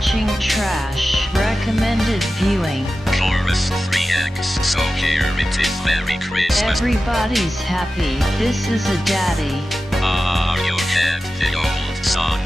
Watching trash. Recommended viewing. Chorus 3x. So here it is. Merry Christmas. Everybody's happy. This is a daddy. Ah, Are you head the old song?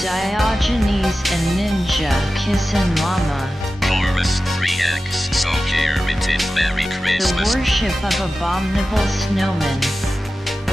Diogenes and Ninja kissing mama. Chorus 3x. So here it is. Merry Christmas. The worship of abominable snowmen.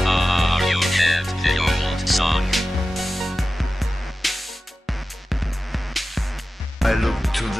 Ah, Are you head the old song?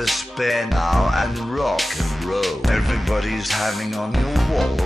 The spare now and rock and roll. Everybody's having on your wall.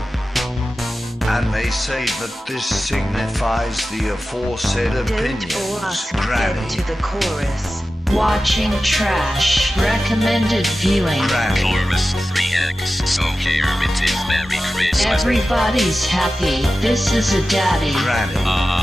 And they say that this signifies the aforesaid Don't opinions. us get Granny, to the chorus. Watching trash. Recommended viewing. granny, Chorus 3x. So here it is. Merry Christmas. Everybody's happy. This is a daddy. granny, Are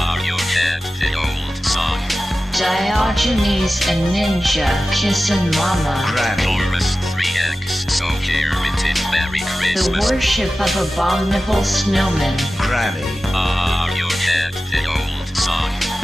Diogenes and Ninja kissing mama. granny, Chorus 3x. So here it is. Merry The Christmas. worship of abominable snowmen. granny, ah, Are you head the old song?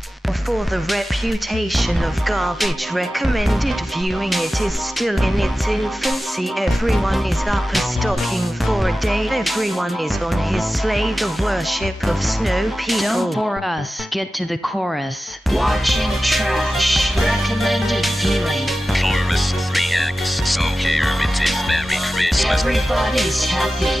For the reputation of garbage recommended viewing it is still in its infancy everyone is up a stocking for a day everyone is on his sleigh the worship of snow people Don't people bore us. Get to the chorus. Watching trash. Recommended viewing. Chorus 3x. So here it is. Merry Christmas. Everybody's happy.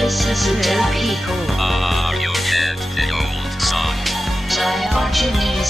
This is a snow people ah, Are you head the old song?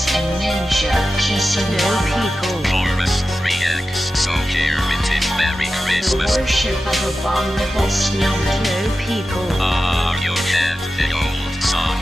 Diogenes and Ninja kissing mama. people Chorus 3x. So here it is. Merry The Christmas. worship of abominable snowmen. snow people Are you head the old song?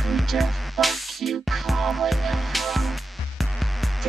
Who the fuck you calling a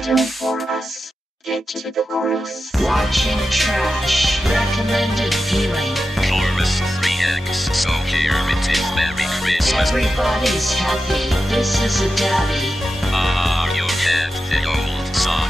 Don't for us. Get to the chorus. Watching trash. Recommended viewing. Chorus 3x. So here it is. Merry Christmas. Everybody's happy. This is a daddy. Are you head the old song?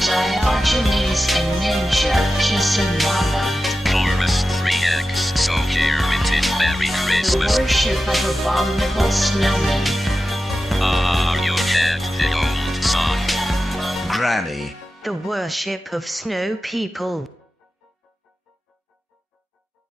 Diogenes and Ninja kissing mama. Chorus 3x. So here it is. Merry The Christmas. worship of abominable snowmen. Are you head the old song? granny, the worship of snow people